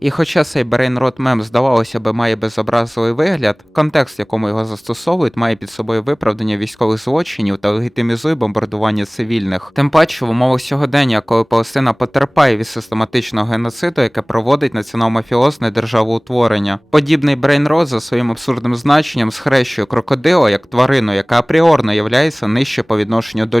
І хоча цей брейнрот мем, здавалося би, має безобразливий вигляд, контекст, в якому його застосовують, має під собою виправдання військових злочинів та легітимізує бомбардування цивільних. Тим паче в умовах сьогодення, коли Палестина потерпає від систематичного геноциду, яке проводить націонал-мафіозне державоутворення. Подібний брейнрот за своїм абсурдним значенням схрещує крокодила як тварину, яка апріорно являється нижче по відношенню до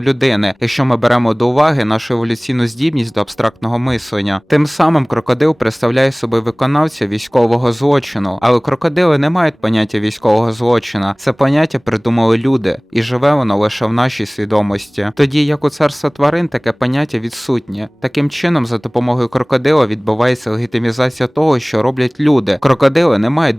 людини, якщо ми беремо до уваги нашу еволюційну здібність до абстрактного мислення. Тим самим крокодил представляє собою виконавця військового злочину, але крокодили не мають поняття військового злочина. Це поняття придумали люди, і живе воно лише в нашій свідомості. Тоді як у царства тварин таке поняття відсутнє. Таким чином, за допомогою крокодила відбувається легітимізація того, що роблять люди. Крокодили не мають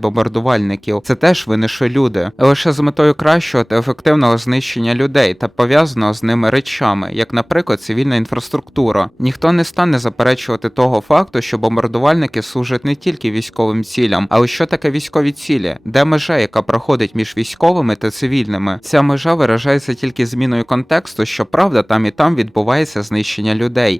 бомбардувальників, це теж винайшли люди, лише з метою кращого та ефективного знищення людей та пов'язаного з ними речами, як, наприклад, цивільна інфраструктура. Ніхто не стане заперечувати того факту, що бомбардувальники служать не тільки військовим цілям, але що таке військові цілі, де межа, яка проходить між військовими та цивільними. Ця межа виражається тільки зміною контексту, що правда там і там відбувається знищення людей.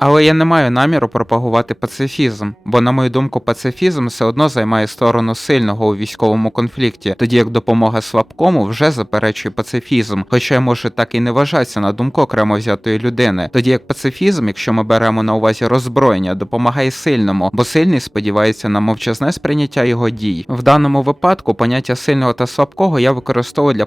Але я не маю наміру пропагувати пацифізм, бо, на мою думку, пацифізм все одно займає сторону сильного у військовому конфлікті, тоді як допомога слабкому вже заперечує пацифізм, хоча може так і не вважатися на думку окремо взятої людини. Тоді як пацифізм, якщо ми беремо на увазі роззброєння, допомагає сильному, бо сильний сподівається на мовчазне сприйняття його дій. В даному випадку поняття сильного та слабкого я використовую для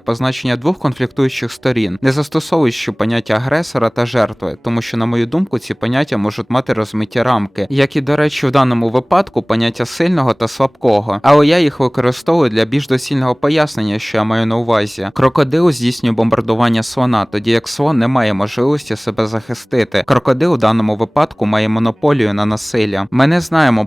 позначення двох конфліктуючих сторін, не застосовуючи поняття агресора та жертви, тому що, на мою думку, ці поняття можуть мати розмиті рамки, як і, до речі, в даному випадку поняття сильного та слабкого, але я їх використовую для більш доцільного пояснення, що я маю на увазі. Крокодил здійснює бомбардування слона, тоді як слон не має можливості себе захистити. Крокодил в даному випадку має монополію на насилля. Ми не знаємо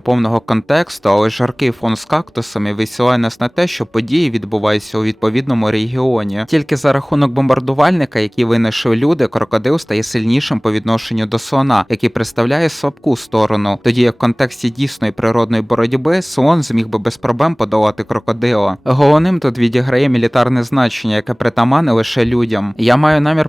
повного контексту, але жаркий фон з кактусами висилає нас на те, що події відбуваються у відповідному регіоні. Тільки за рахунок бомбардувальника, який винайшли люди, крокодил стає сильнішим по відношенню до слона, який представляє слабку сторону. Тоді як в контексті дійсної природної боротьби слон зміг би без проблем подолати крокодила. Головним тут відіграє мілітарне значення, яке притаманне лише людям. Я маю намір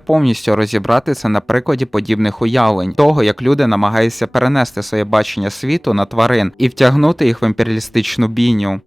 повністю розібрати це на прикладі подібних уявлень, того як люди намагаються перенести своє бачення світу на тварин і втягнути їх в імперіалістичну бійню.